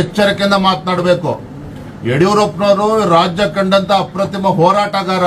ಎಚ್ಚರಿಕೆಯಿಂದ ಮಾತನಾಡಬೇಕು. ಯಡಿಯೂರಪ್ಪನವರು ರಾಜ್ಯ ಕಂಡಂತ ಅಪ್ರತಿಮ ಹೋರಾಟಗಾರ.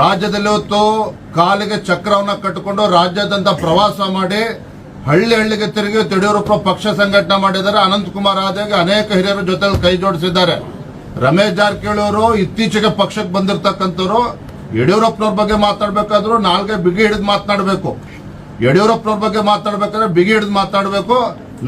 ರಾಜ್ಯದಲ್ಲಿ ಹೊತ್ತು ಕಾಲಿಗೆ ಚಕ್ರವನ್ನ ಕಟ್ಟಿಕೊಂಡು ರಾಜ್ಯದಂತ ಪ್ರವಾಸ ಮಾಡಿ ಹಳ್ಳಿ ಹಳ್ಳಿಗೆ ತಿರುಗಿ ಯಡಿಯೂರಪ್ಪ ಪಕ್ಷ ಸಂಘಟನೆ ಮಾಡಿದ್ದಾರೆ. ಅನಂತಕುಮಾರ್ ಆದಾಗ ಅನೇಕ ಹಿರಿಯರ ಜೊತೆ ಕೈ ಜೋಡಿಸಿದ್ದಾರೆ. ರಮೇಶ್ ಜಾರಕಿಹೊಳಿ ಅವರು ಇತ್ತೀಚೆಗೆ ಪಕ್ಷಕ್ಕೆ ಬಂದಿರತಕ್ಕಂಥವ್ರು. ಯಡಿಯೂರಪ್ಪನವ್ರ ಬಗ್ಗೆ ಮಾತಾಡ್ಬೇಕಾದ್ರು ನಾಲ್ಗೆ ಬಿಗಿ ಹಿಡಿದು ಮಾತನಾಡಬೇಕು. ಯಡಿಯೂರಪ್ಪನವ್ರ ಬಗ್ಗೆ ಮಾತಾಡ್ಬೇಕಾದ್ರೆ ಬಿಗಿ ಹಿಡಿದು ಮಾತಾಡಬೇಕು.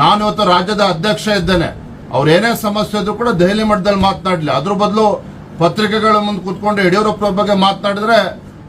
ನಾನು ಇವತ್ತು ರಾಜ್ಯದ ಅಧ್ಯಕ್ಷ ಇದ್ದೇನೆ. ಅವ್ರ ಏನೇ ಸಮಸ್ಯೆ ಇದ್ರು ಕೂಡ ದೆಹಲಿ ಮಟ್ಟದಲ್ಲಿ ಮಾತನಾಡ್ಲಿ. ಅದ್ರ ಬದಲು ಪತ್ರಿಕೆಗಳ ಮುಂದೆ ಕುತ್ಕೊಂಡು ಯಡಿಯೂರಪ್ಪ ಬಗ್ಗೆ ಮಾತನಾಡಿದ್ರೆ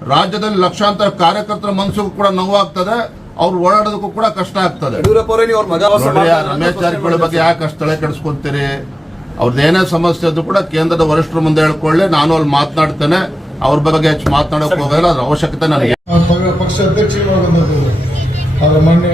ರಾಜ್ಯದಲ್ಲಿ ಲಕ್ಷಾಂತರ ಕಾರ್ಯಕರ್ತರ ಮನಸ್ಸಿಗೂ ಕೂಡ ನೋವಾಗ್ತದೆ. ಅವ್ರು ಓಡಾಡೋದಕ್ಕೂ ಕೂಡ ಕಷ್ಟ ಆಗ್ತದೆ. ರಮೇಶ್ ಜಾರಕಿಹೊಳಿ ಬಗ್ಗೆ ಯಾಕೆ ಅಷ್ಟು ತಲೆ ಕೆಡಿಸ್ಕೊಂತೀರಿ? ಅವ್ರದ್ದೇನೇ ಸಮಸ್ಯೆ ಇದ್ರು ಕೂಡ ಕೇಂದ್ರದ ವರಿಷ್ಠರ ಮುಂದೆ ಹೇಳ್ಕೊಳ್ಳಿ. ನಾನು ಅಲ್ಲಿ ಮಾತನಾಡ್ತೇನೆ. ಅವ್ರ ಬಗ್ಗೆ ಹೆಚ್ಚು ಮಾತನಾಡೋಕೆ ಹೋಗಲ್ಲ. ಅದ್ರ ಅವಶ್ಯಕತೆ ನನಗೆ. ಪಕ್ಷ- ಅಧ್ಯಕ್ಷ ಮೊನ್ನೆ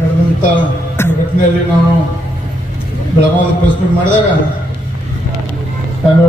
ನಡೆದಂಥ ಘಟನೆಯಲ್ಲಿ ನಾನು ಬೆಳಗಾವಿ ಪ್ರೆಸ್ ಮೀಟ್ ಮಾಡಿದಾಗ ನಾನು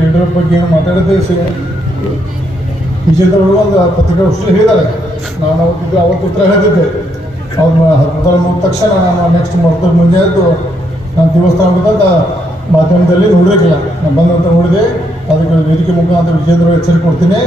ಯಡಿಯೂರಪ್ಪ ಬಗ್ಗೆ ಏನು ಮಾತಾಡಿದ್ದೆ ವಿಜೇಂದ್ರ ಅವರು ಒಂದು ಪತ್ರಿಕಾಗೋಷ್ಠಿ ಹೇಳಿದ್ದಾರೆ ನಾನು ಅವತ್ತಿದ್ದು, ಅವತ್ತು ಉತ್ತರ ಹೇಳಿದ್ದೆ. ಅವ್ರನ್ನ ಉತ್ತರ ಮುಗಿದ ತಕ್ಷಣ ನಾನು ನೆಕ್ಸ್ಟ್ ಮರ್ತ ಮುಂದೆ ಆಯಿತು ನಾನು ದೇವಸ್ಥಾನ ಹೋಗಿದ್ದಂತ ಮಾಧ್ಯಮದಲ್ಲಿ ನೋಡಿರಲಿಲ್ಲ ನಾನು ಬಂದಂತ ನೋಡಿದೆ, ಅದಕ್ಕೆ ವೇದಿಕೆ ಮುಖಾಂತರ ವಿಜೇಂದ್ರ ಎಚ್ಚರಿಕೆ ಕೊಡ್ತೀನಿ.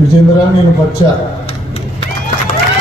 ವಿಜೇಂದ್ರ, ನೀನು ಬಚ್ಚ.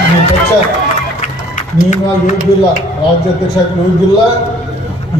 ನೀನು ಬಚ್ಚ. ನೀನು ಯೋಗ್ಯ ಇಲ್ಲ ರಾಜ್ಯ ಅಧ್ಯಕ್ಷ ಇಲ್ಲ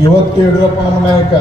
ಇವತ್ತು ಯಡಿಯೂರಪ್ಪ ನಮ್ಮ ನಾಯಕ.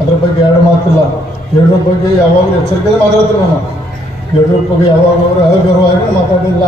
ಅದ್ರ ಬಗ್ಗೆ ಎರಡು ಮಾತಿಲ್ಲ. ಯಡಿಯೂರಪ್ಪ ಬಗ್ಗೆ ಯಾವಾಗಲೂ ಎಚ್ಚರಿಕೆ ಮಾತಾಡ್ತೀವಿ ನಾನು. ಯಡಿಯೂರಪ್ಪ ಬಗ್ಗೆ ಯಾವಾಗಲೂ ಅವರು ಅಗೌರವಾಗಿ ಮಾತಾಡಿಲ್ಲ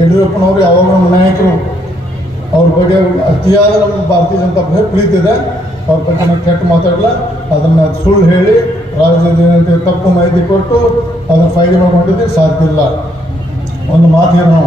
ಯಡಿಯೂರಪ್ಪನವರು ಯಾವಾಗ ನಮ್ಮ ನಾಯಕರು. ಅವ್ರ ಬಗ್ಗೆ ಅತಿಯಾದ ನಮ್ಮ ಭಾರತೀಯ ಜನತಾ ಪಕ್ಷ ಪ್ರೀತಿದೆ ಅವ್ರ ಬಗ್ಗೆ ನಾನು ಕೆಟ್ಟ ಮಾತಾಡಲ್ಲ. ಅದನ್ನು ಸುಳ್ಳು ಹೇಳಿ ರಾಜ್ಯದ ಜನತೆ ತಪ್ಪು ಮಾಹಿತಿ ಕೊಟ್ಟು ಅದನ್ನು ಫೈಲ್ ಮಾಡ್ಕೊಂಡಿದ್ದು ಸಾಧ್ಯ ಇಲ್ಲ. ಒಂದು ಮಾತು ಏನು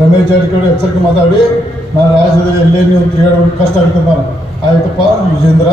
ರಮೇಶ್ ಜಾರಕಿಹೊಳಿ ಎಚ್ಚರಿಕೆ ಮಾತಾಡಿ. ನಾನು ರಾಜ್ಯದಲ್ಲಿ ಎಲ್ಲೇ ನೀವು ತಿರುಗಾಡೋದು ಕಷ್ಟ ಆಗ್ತದೆ ನಾನು ಆಯ್ತಪ್ಪ, ವಿಜೇಂದ್ರ,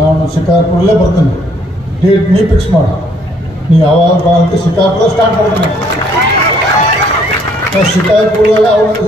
ನಾನು ಶಿಕಾರ್ಪುರಲ್ಲೇ ಬರ್ತೀನಿ. ಡೇಟ್ ನೀ ಫಿಕ್ಸ್ ಮಾಡು. ನೀ ಯಾವಾಗ ಬಾ ಅಂತ ಶಿಕಾರ್ಪುರ ಸ್ಟಾರ್ಟ್ ಮಾಡ್ತೀನಿ. ಶಿಕಾರ್ಪುರದಾಗ ಅವಳು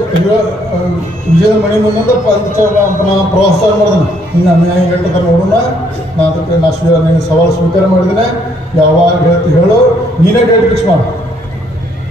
ವಿಜೇಂದ್ರ ಮಣಿ ಮುಂದೆ ಪಂಚ ನಾನು ಪ್ರೋತ್ಸಾಹ ಮಾಡಿದೆ ಇನ್ನು ಅನ್ಯಾಯ ಹೇಳ್ತಾರೆ ನೋಡೋಣ. ನಾನು ಅದಕ್ಕೆ ನಾ ಸ್ವೀ ನೀನು ಸವಾಲು ಸ್ವೀಕಾರ ಮಾಡಿದ್ದೇನೆ. ಯಾವಾಗ ಹೇಳ್ತಿ ಹೇಳು. ನೀನೇ ಡೇಟ್ ಫಿಕ್ಸ್ ಮಾಡು.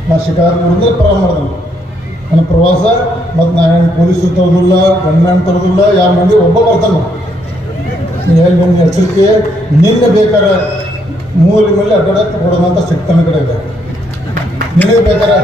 ನಾ ಶಿಕಾರ್ಪುರದಿಂದ ಪ್ರಾರಂಭ ಮಾಡಿದನು ನನ್ನ ಪ್ರವಾಸ ಮತ್ತು ನಾನು ಪೊಲೀಸರು ತರೋದಿಲ್ಲ ಗಂಡನ ತರೋದಿಲ್ಲ, ಯಾರು ಮಂದಿ ಒಬ್ಬ ಬರ್ತಾನೆ. ನೀ ಹೇಳಿ ನಿನ್ನ ಎಚ್ಚರಿಕೆ, ನಿನ್ನ ಬೇಕಾದ್ರೆ ಮೂಲೆ ಮೇಲೆ ಅಡ್ಡಾಡಕ್ಕೆ ಕೊಡೋದಂಥ ಶಕ್ತಿ ನನ್ನ ಕಡೆ ಇದೆ. ನಿನಗೆ ಬೇಕಾದ್ರೆ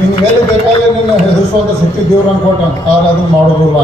ನಿನ್ನ ಮೇಲೆ ಬೇಕಾದ್ರೆ ನಿನ್ನ ಹೆದರಿಸುವಂಥ ಶಕ್ತಿ ದೇವ್ರ ಕೊಟ್ಟ, ಆದ್ರೆ ಅದನ್ನು ಮಾಡೋದಿಲ್ಲ.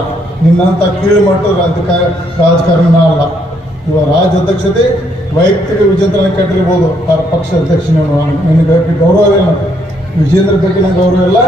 ನಿನ್ನಂಥ ಕೀಳು ಮಟ್ಟದ ರಾಜಕ, ರಾಜಕಾರಣ ಅಲ್ಲ. ಇವಾಗ ರಾಜ್ಯ ಅಧ್ಯಕ್ಷತೆ ವೈಯಕ್ತಿಕ ವಿಚಿತ್ರ ಕಟ್ಟಿರ್ಬೋದು ಆ ಪಕ್ಷ ಅಧ್ಯಕ್ಷ ನಿನಗೆ ಗೌರವ ಇಲ್ಲ ವಿಜೇಂದ್ರ ಬಗ್ಗೆ ನಂಗೆ ಗೌರವ ಇಲ್ಲ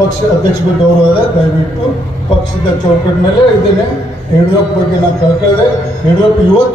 ಪಕ್ಷ ಅಧ್ಯಕ್ಷ ಬಗ್ಗೆ ಗೌರವ ಇದೆ ದಯವಿಟ್ಟು ಪಕ್ಷದ ಚೌಕಟ್ಟಿನಲ್ಲೇ ಇದ್ದೇನೆ. ಯಡಿಯೂರಪ್ಪ ಬಗ್ಗೆ ನಾನು ಕಳ್ಕೊಳ್ಳದೆ ಯಡಿಯೂರಪ್ಪ ಇವತ್ತು